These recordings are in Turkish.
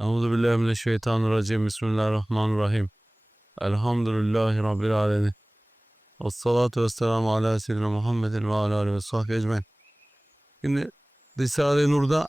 Euzu billahi mineşşeytanirracim. Bismillahirrahmanirrahim. Elhamdülillahi rabbil alamin. Ves salatu vesselamu ala seyyidina Muhammedin ve ala alihi ve sahbihi ecmaîn. Şimdi Risale-i Nur'da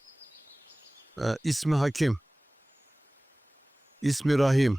e, ismi Hakim, ismi Rahim,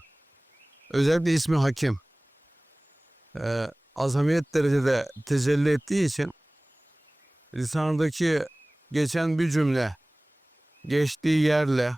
özellikle ismi Hakim e, azamiyet derecede tecelli ettiği için lisanındaki geçen bir cümle geçtiği yerle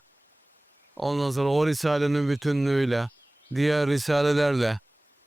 ondan sonra o risalenin bütünlüğüyle diğer risalelerle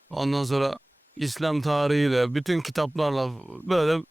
ondan sonra İslam tarihiyle bütün kitaplarla böyle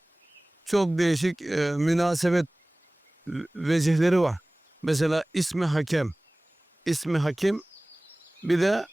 çok değişik e, münasebet vecihleri var. Mesela ismi hakem, ismi hakim bir de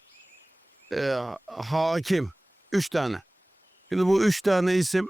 e, hakim. Üç tane. Şimdi bu üç tane isim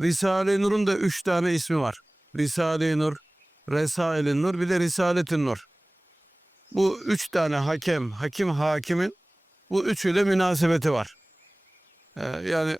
Risale-i Nur'un da üç tane ismi var. Risale-i Nur, Resail-i Nur bir de Risalet-i Nur. Bu üç tane hakem, hakim hakimin bu üçüyle münasebeti var. Ee, yani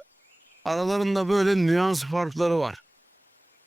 aralarında böyle nüans farkları var.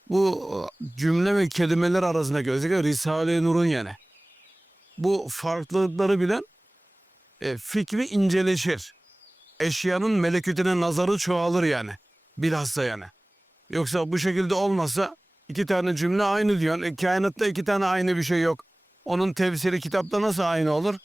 Bu e, cümle ve kelimeler arasında özellikle Risale-i Nur'un yani. Bu farklılıkları bilen e, fikri inceleşir. Eşyanın melekütüne nazarı çoğalır yani. Bilhassa yani. Yoksa bu şekilde olmasa iki tane cümle aynı diyorsun. E, kainatta iki tane aynı bir şey yok. Onun tefsiri kitapta nasıl aynı olur?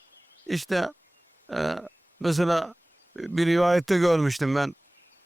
İşte e, mesela bir rivayette görmüştüm ben.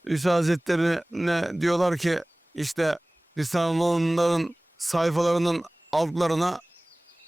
Üsa Hazretleri'ne diyorlar ki işte Risale'nin sayfalarının altlarına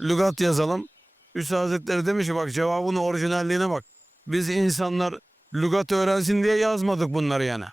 lügat yazalım. Üsa Hazretleri demiş ki bak cevabın orijinalliğine bak. Biz insanlar lügat öğrensin diye yazmadık bunları yani.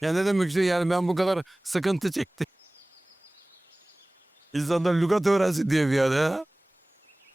Yani ne demek istiyor? Yani ben bu kadar sıkıntı çektim. İnsanlar lügat öğrensin diye bir yani.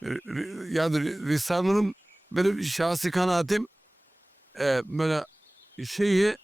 Ha? Yani Risale'nin benim şahsi kanaatim e, böyle şeyi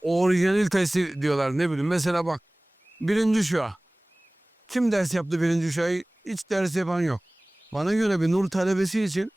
orijinalitesi diyorlar ne bileyim. Mesela bak birinci şua. Kim ders yaptı birinci şuayı? Hiç ders yapan yok. Bana göre bir nur talebesi için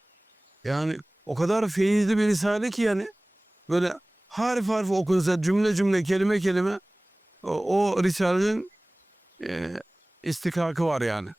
yani o kadar feyizli bir risale ki yani böyle harf harf okunsa cümle cümle kelime kelime o, o risalenin e, istikakı var yani.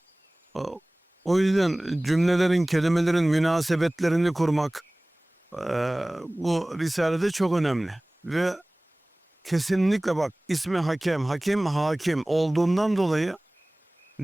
O, o yüzden cümlelerin, kelimelerin münasebetlerini kurmak e, bu risalede çok önemli. Ve kesinlikle bak ismi hakem, hakim hakim olduğundan dolayı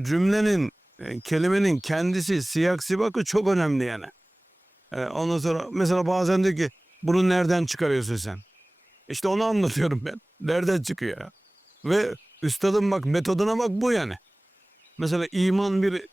cümlenin, e, kelimenin kendisi, siyak sibakı çok önemli yani. E, ondan sonra mesela bazen diyor ki bunu nereden çıkarıyorsun sen? İşte onu anlatıyorum ben. Nereden çıkıyor ya? Ve üstadın bak metoduna bak bu yani. Mesela iman bir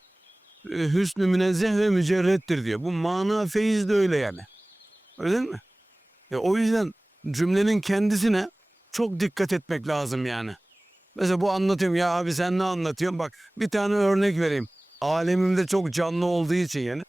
hüsnü münezzeh ve mücerrettir diyor. Bu mana feyiz de öyle yani. Öyle değil mi? E, o yüzden cümlenin kendisine çok dikkat etmek lazım yani. Mesela bu anlatıyorum ya abi sen ne anlatıyorsun? Bak bir tane örnek vereyim. Alemimde çok canlı olduğu için yani.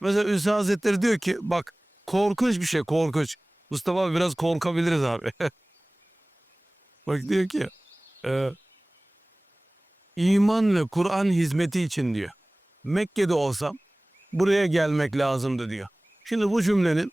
Mesela Üsa Hazretleri diyor ki bak korkunç bir şey korkunç. Mustafa abi biraz korkabiliriz abi. bak diyor ki e, iman ve Kur'an hizmeti için diyor. Mekke'de olsam buraya gelmek lazımdı diyor. Şimdi bu cümlenin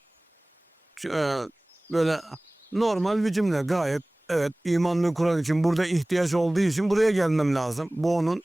e, böyle normal bir cümle gayet evet iman ve Kur'an için burada ihtiyaç olduğu için buraya gelmem lazım. Bu onun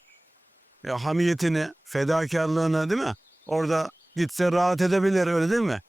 ya, hamiyetini, fedakarlığını değil mi? Orada gitse rahat edebilir öyle değil mi?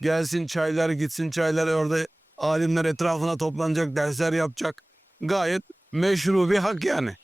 Gelsin çaylar gitsin çaylar orada alimler etrafına toplanacak dersler yapacak. Gayet meşru bir hak yani.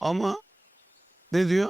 Ama ne diyor?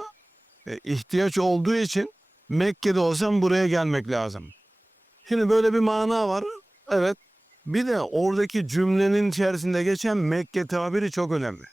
E, ihtiyaç olduğu için Mekke'de olsam buraya gelmek lazım. Şimdi böyle bir mana var. Evet. Bir de oradaki cümlenin içerisinde geçen Mekke tabiri çok önemli.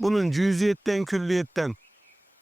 Bunun cüziyetten, külliyetten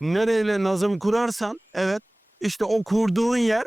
nereyle nazım kurarsan evet işte o kurduğun yer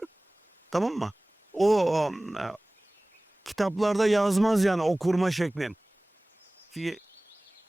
tamam mı? O, o e, kitaplarda yazmaz yani o kurma şeklin. Ki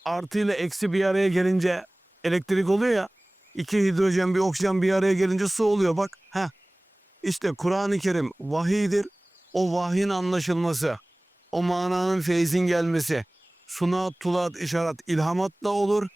artı ile eksi bir araya gelince elektrik oluyor ya. İki hidrojen bir oksijen bir araya gelince su oluyor bak. Heh. İşte Kur'an-ı Kerim vahiydir. O vahyin anlaşılması, o mananın feyzin gelmesi, sunat, tulat, işaret, ilhamat da olur.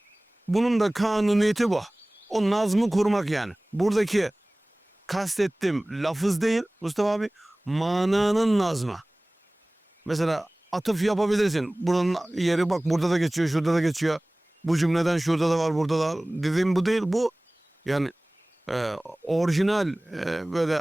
Bunun da kanuniyeti bu. O nazmı kurmak yani. Buradaki kastettiğim lafız değil Mustafa abi mananın nazmı. Mesela atıf yapabilirsin. Buranın yeri bak burada da geçiyor, şurada da geçiyor. Bu cümleden şurada da var, burada da var. Dediğim bu değil. Bu yani e, orijinal e, böyle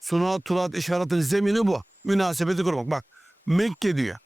Sunat turat işaretin zemini bu. Münasebeti kurmak. Bak Mekke diyor.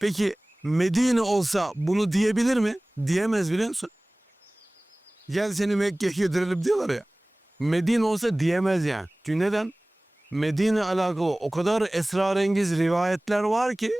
Peki Medine olsa bunu diyebilir mi? Diyemez biliyor musun? Gel seni Mekke'ye götürelim diyorlar ya. Medine olsa diyemez yani. Çünkü neden? Medine alakalı o kadar esrarengiz rivayetler var ki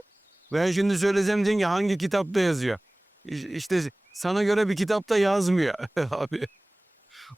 ben şimdi söylesem diyeceksin ki hangi kitapta yazıyor? İş- İşte sana göre bir kitapta yazmıyor abi.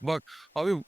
Bak abi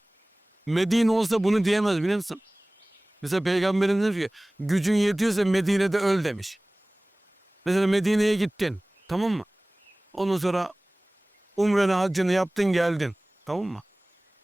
Medine olsa bunu diyemez biliyor musun? Mesela peygamberimiz diyor ki gücün yetiyorsa Medine'de öl demiş. Mesela Medine'ye gittin tamam mı? Ondan sonra umreni haccını yaptın geldin tamam mı?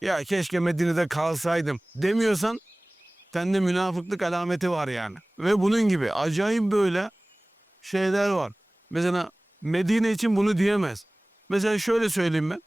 Ya keşke Medine'de kalsaydım demiyorsan sende münafıklık alameti var yani. Ve bunun gibi acayip böyle şeyler var. Mesela Medine için bunu diyemez. Mesela şöyle söyleyeyim ben.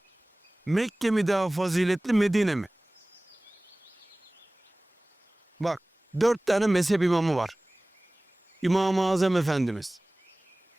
Mekke mi daha faziletli Medine mi? Bak dört tane mezhep imamı var. İmam-ı Azam Efendimiz,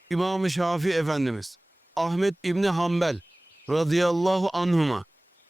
İmam-ı Şafii Efendimiz, Ahmet İbni Hanbel radıyallahu anhuma.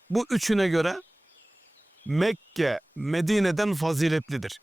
Bu üçüne göre Mekke Medine'den faziletlidir.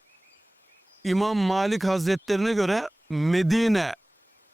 İmam Malik Hazretlerine göre Medine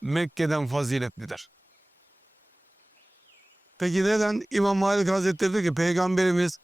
Mekke'den faziletlidir. Peki neden İmam Malik Hazretleri diyor ki Peygamberimiz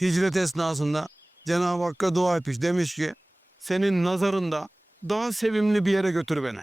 hicret esnasında Cenab-ı Hakk'a dua etmiş. Demiş ki senin nazarında daha sevimli bir yere götür beni.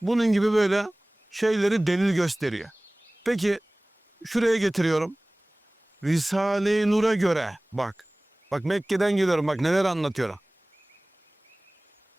Bunun gibi böyle şeyleri delil gösteriyor. Peki şuraya getiriyorum. Risale-i Nur'a göre bak. Bak Mekke'den geliyorum bak neler anlatıyorum.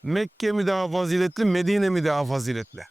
Mekke mi daha faziletli, Medine mi daha faziletli?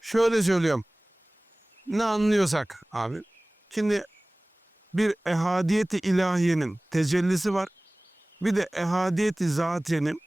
Şöyle söylüyorum. Ne anlıyorsak abi. Şimdi bir ehadiyeti ilahiyenin tecellisi var. Bir de ehadiyeti zatiyenin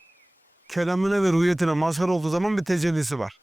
kelamına ve ruhiyetine mazhar olduğu zaman bir tecellisi var.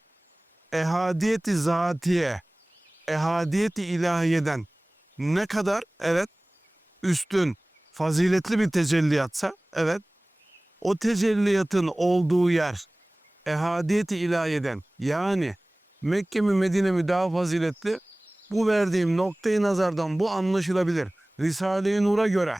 Ehadiyeti zatiye, ehadiyeti ilahiyeden ne kadar evet üstün, faziletli bir tecelliyatsa evet o tecelliyatın olduğu yer ehadiyeti ilahiyeden yani Mekke mi Medine mi daha faziletli bu verdiğim noktayı nazardan bu anlaşılabilir. Risale-i Nur'a göre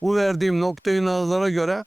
bu verdiğim noktayı nazara göre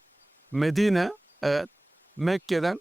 Medine evet Mekke'den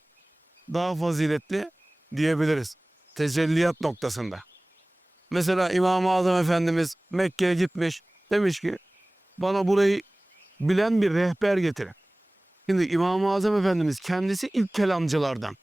daha faziletli diyebiliriz. Tecelliyat noktasında. Mesela İmam-ı Azam Efendimiz Mekke'ye gitmiş. Demiş ki bana burayı bilen bir rehber getirin. Şimdi İmam-ı Azam Efendimiz kendisi ilk kelamcılardan.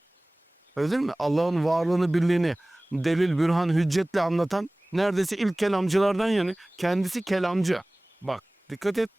Öyle değil mi? Allah'ın varlığını, birliğini delil, bürhan, hüccetle anlatan neredeyse ilk kelamcılardan yani kendisi kelamcı. Bak dikkat et.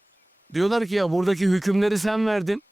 Diyorlar ki ya buradaki hükümleri sen verdin.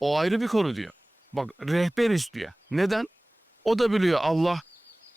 O ayrı bir konu diyor. Bak rehber istiyor. Neden? O da biliyor Allah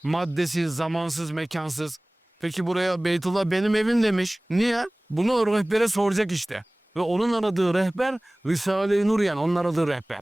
maddesiz, zamansız, mekansız. Peki buraya Beytullah benim evim demiş. Niye? Bunu rehbere soracak işte. Ve onun aradığı rehber Risale-i Nur yani onun aradığı rehber.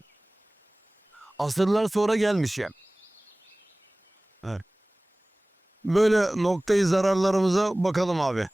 Asırlar sonra gelmiş yani. Evet. Böyle noktayı zararlarımıza bakalım abi.